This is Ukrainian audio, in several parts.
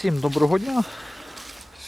Всім доброго дня.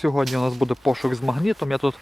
Сьогодні у нас буде пошук з магнітом. Я тут,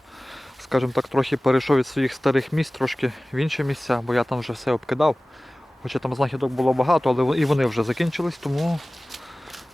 скажімо так, трохи перейшов від своїх старих місць трошки в інші місця, бо я там вже все обкидав. Хоча там знахідок було багато, але і вони вже закінчились, тому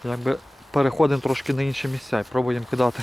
якби переходимо трошки на інші місця і пробуємо кидати.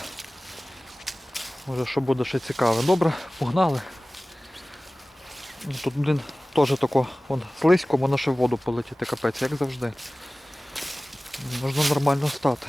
Може, що буде ще цікаве. Добре, погнали. Тут, блін, теж тако вон, слизько, можна ще в воду полетіти, капець, як завжди. Можна нормально стати.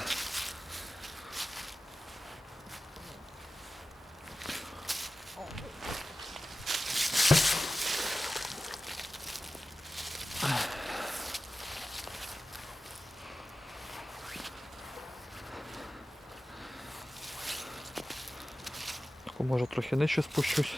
Тако, може трохи нижче спущусь.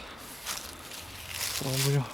Спробую.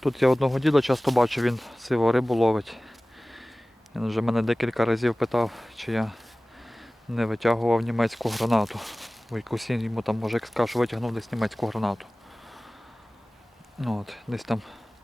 Тут я одного діда часто бачу, він сиву рибу ловить. Він вже мене декілька разів питав, чи я не витягував німецьку гранату. Бо якусь йому там мужик сказав, що витягнув десь німецьку гранату. Ну от, десь там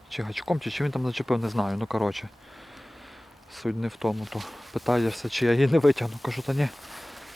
чи гачком, чи чим він там зачепив, не знаю. Ну коротше. Суть не в тому, то питає все, чи я її не витягну. Кажу, та ні.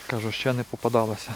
Кажу, ще не попадалася.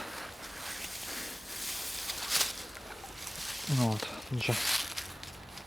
Ну от, тут же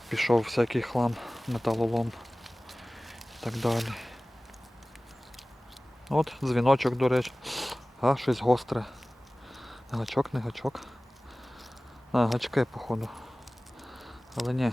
пішов всякий хлам, металолом і так далі. От, дзвіночок, до речі. А, щось гостре. Гачок, не гачок. А, гачки, походу. Але ні.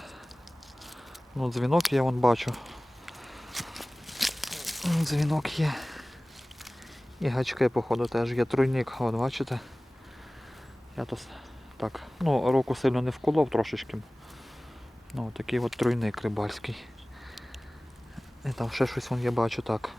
Ну, дзвінок я вон бачу. Дзвінок є. І гачки, походу, теж є тройник, от бачите? Я то так, ну, руку сильно не вколов трошечки. Ну, такий от тройник рибальський. І там ще щось вон я бачу так.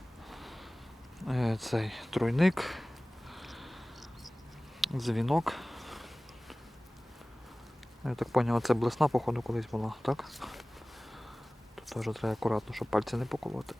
Е, Цей тройник. Дзвінок. Я так зрозумів, це блесна, походу, колись була, так? Тут теж треба акуратно, щоб пальці не поколоти.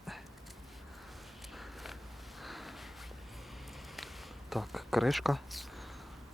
Так, кришка.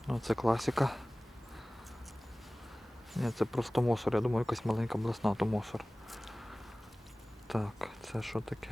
Ну це класика. Ні, це просто мусор, я думаю, якась маленька блесна, то мусор. Так, це що таке?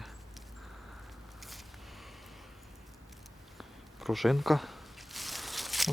Пружинка.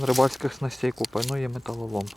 Рибальських снастей купа, ну є металолом.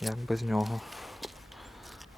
Як без нього.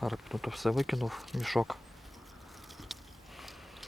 Арк тут все викинув, мішок.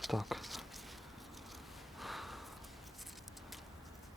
Так.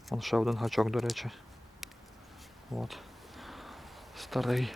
Вон ще один гачок, до речі. От. Старий.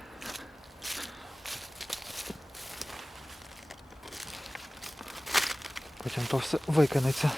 Потім то все викинеться.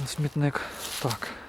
На смітник. Так.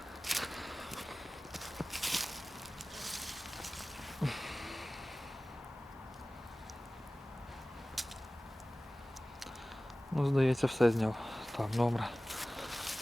Здається, все зняв. Так, добре.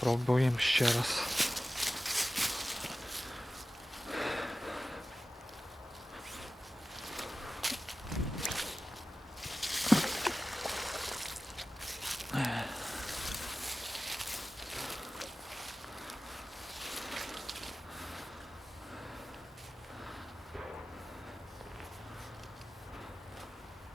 Пробуємо ще раз.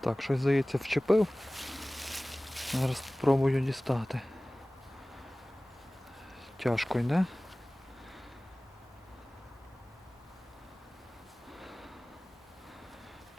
Так, щось здається вчепив. Зараз спробую дістати. Тяжко йде.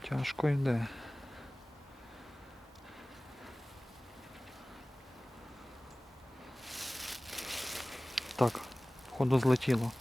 Тяжко йде. Так, походу злетіло.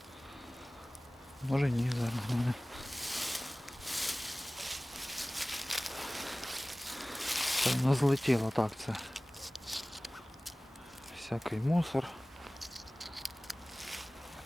Може ні, зараз мене. Воно злетіло, так це. Всякий мусор.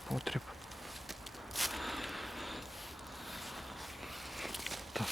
Потріб. Так,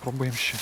пробуємо ще.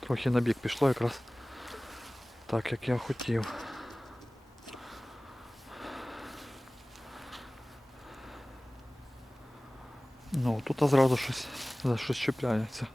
Трохи на бік пішло якраз так, як я хотів. Ну, тут одразу щось за щось чіпляється.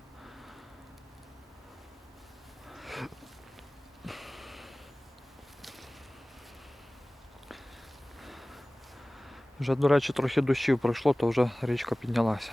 Вже, до речі, трохи дощів пройшло, то вже річка піднялася.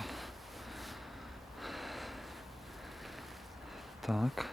Так.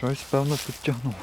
Щось певно підтягнув.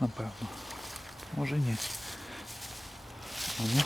Напевно. Може ні. Ну.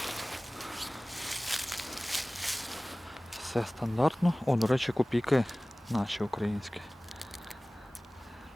Все стандартно. О, до речі, копійки наші українські.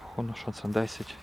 Походу, що це 10.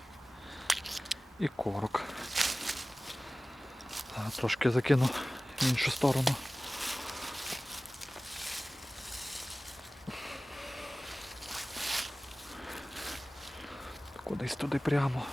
І корок. Трошки закину в іншу сторону. Кудись туди прямо.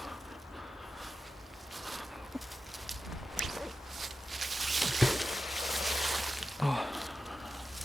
О,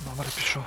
номер пішов.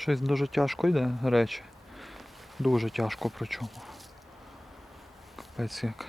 Щось дуже тяжко йде речі. Дуже тяжко причому. Капець як.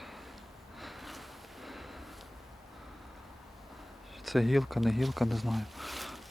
Це гілка, не гілка, не знаю.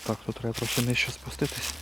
Так, тут треба трохи нижче спуститись.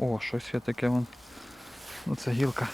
О, щось є таке вон. Ну це гілка.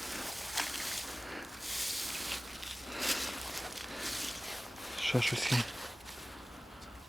Ще щось є.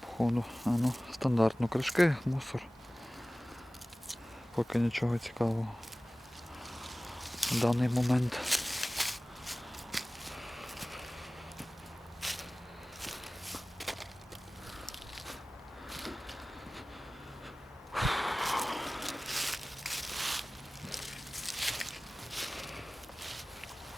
Походу. А ну, стандартно кришки, мусор. Поки нічого цікавого. В даний момент.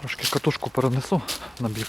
Трошки катушку перенесу на бік.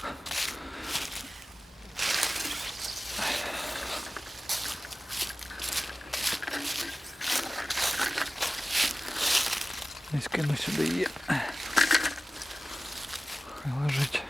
І скину сюди її. Хай лежить.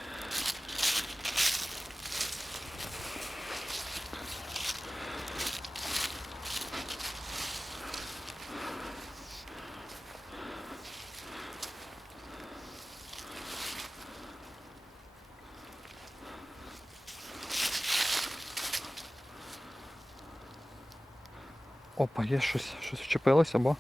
Опа, є щось, щось вчепилось або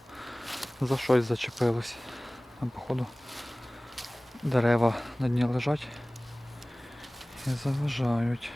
за щось зачепилось. Там, походу, дерева на дні лежать і заважають.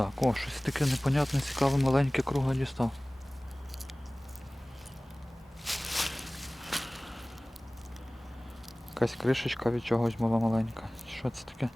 Так, о, щось таке непонятне, цікаве, маленьке кругле дістав. Якась кришечка від чогось була маленька. Що це таке?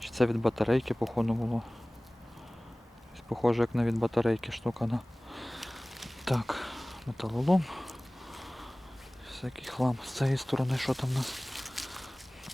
Чи це від батарейки, походу, було? Похоже, як на від батарейки штука, да? Так, металолом. Всякий хлам. З цієї сторони що там у нас?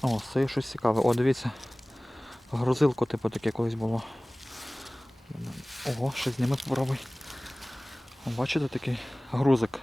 О, з цієї щось цікаве. О, дивіться. Грузилко, типу, таке колись було. Ого, ще зніми попробуй. Бачите такий грузик.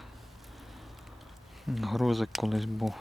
Грузик колись був.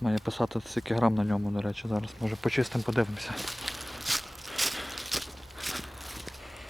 Має писати скільки грам на ньому, до речі, зараз може почистимо, подивимося.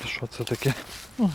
Що це таке? Ну,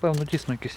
певно, дійсно якесь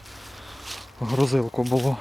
грузилко було.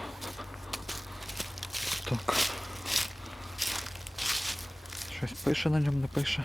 Так. Щось пише на ньому, не пише.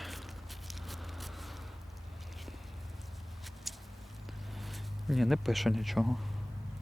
Ні, не пише нічого.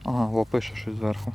Ага, о, пише щось зверху.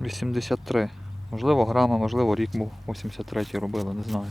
83. Можливо, грама, можливо, рік був 83-й робили, не знаю.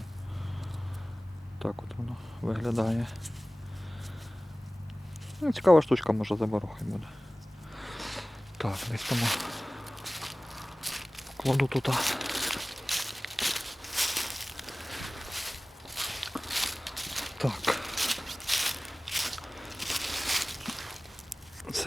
Так от воно виглядає. Ну, цікава штучка, може заберу, хай буде. Так, десь тому кладу тут. Так.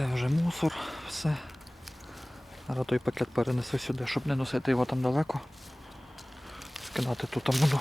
Це вже мусор, все. Зараз той пакет перенесу сюди, щоб не носити його там далеко. Скидати тут там буду.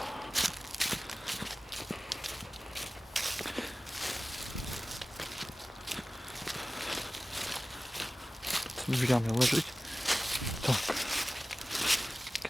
Тут в ямі лежить. Так.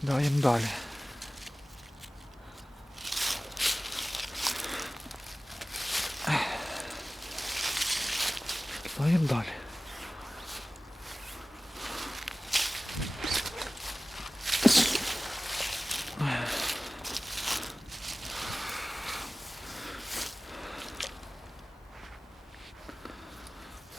Кидаємо далі. Кидаємо далі.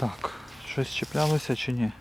Так, щось чіплялося чи ні?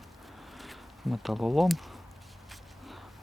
Металолом.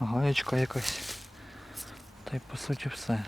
Гаєчка якась. Та й по суті все.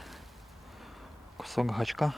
Кусок гачка.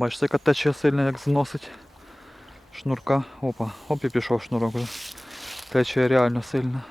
Бачите, яка течія сильна, як зносить шнурка. Опа, оп і пішов шнурок вже. Течія реально сильна.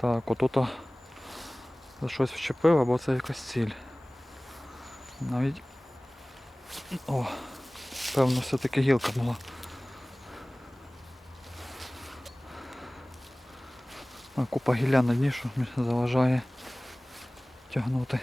Так, отут щось вчепив, або це якась ціль. Навіть... О, певно все-таки гілка була. А, Купа гілля на дні, що заважає тягнути.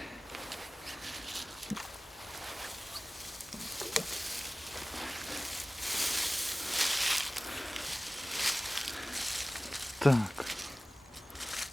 Так.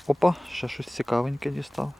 Опа, ще щось цікавеньке дістав.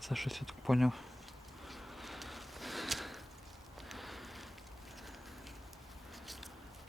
Це щось я так поняв.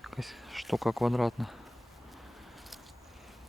Якась штука квадратна.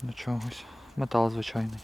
До чогось. Метал звичайний.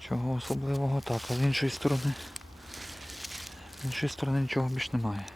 Чого особливого так, а з іншої сторони. З іншої сторони нічого більш немає.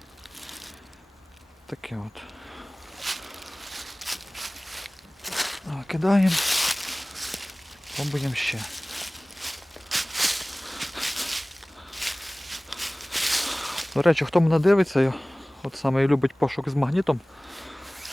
Таке от. Кидаємо. Пробуємо ще. До речі, хто мене дивиться, от саме і любить пошук з магнітом,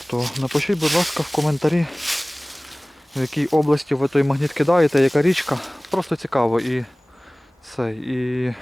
то напишіть, будь ласка, в коментарі, в якій області ви той магніт кидаєте, яка річка. Просто цікаво і це. І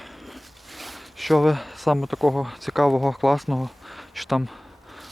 що ви саме такого цікавого, класного, чи там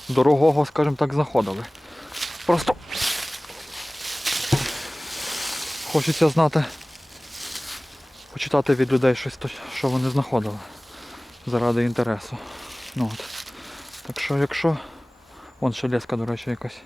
дорогого, скажімо так, знаходили. Просто хочеться знати, почитати від людей щось, що вони знаходили заради інтересу. Ну, от. Так що якщо Вон ще леска, до речі, якась.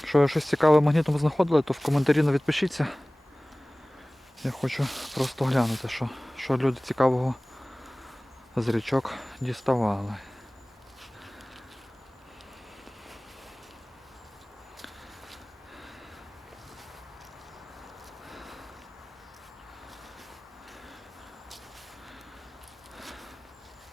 Якщо ви щось цікаве магнітом знаходили, то в коментарі не відпишіться. Я хочу просто глянути, що, що люди цікавого з річок діставали.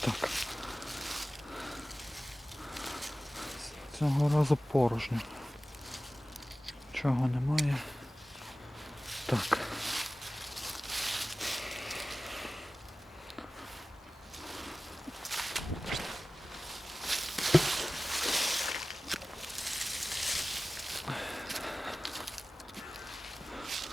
Так. Цього разу порожньо. Чого немає. Так.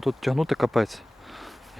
Тут тягнути капець.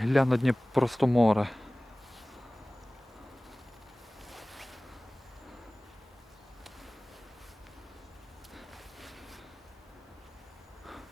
Гілля на дні просто море.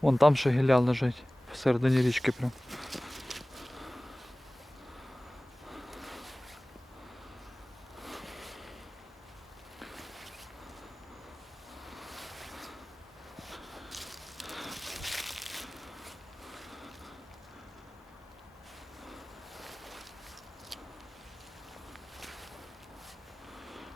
Вон там ще гілля лежить, посередині річки прям.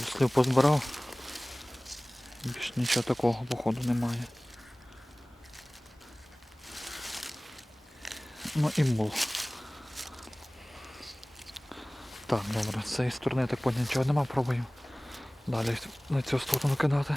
Водорослів позбирав. Більш нічого такого походу немає. Ну і мул. Так, добре, з цієї сторони так поняв нічого нема, пробую. Далі на цю сторону кидати.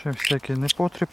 Ще всякий непотріб.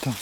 Так.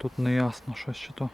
Тут не ясно щось чи то.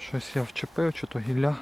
Щось я вчепив, чи то гілля.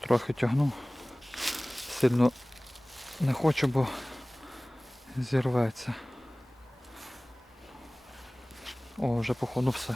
Трохи тягну. Сильно не хочу, бо зірветься. О, вже походу все.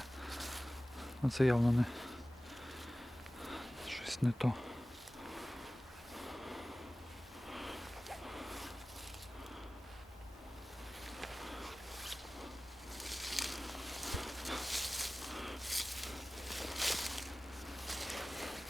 Це явно не щось не то.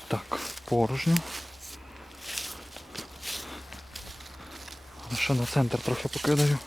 Так, порожньо. Ще на центр трохи покидаю.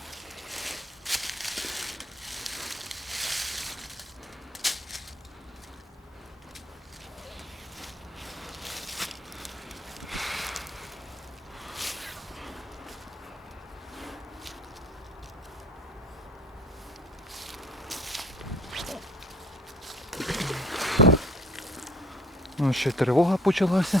Ще тривога почалася.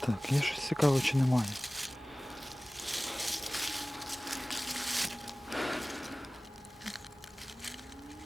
Так, є щось цікаве чи немає?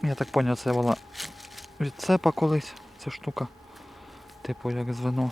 Я так поняв, це була від цепа колись, ця штука. Типу як звено.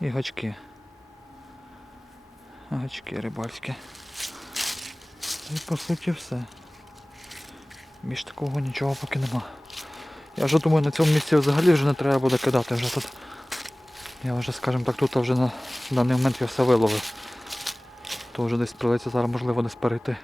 І гачки. Гачки рибальські. І по суті все. Більш такого нічого поки нема. Я вже думаю, на цьому місці взагалі вже не треба буде кидати. Вже тут. Я вже, скажімо так, тут вже на даний момент я все виловив. То вже десь прилеться зараз можливо десь перейти.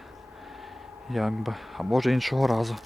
Якби. А може іншого разу.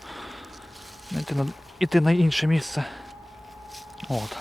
Іти на, іти на інше місце. От.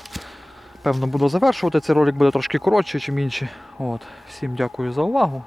Певно буду завершувати. Цей ролик буде трошки коротший, ніж інші. От. Всім дякую за увагу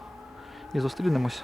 і зустрінемось.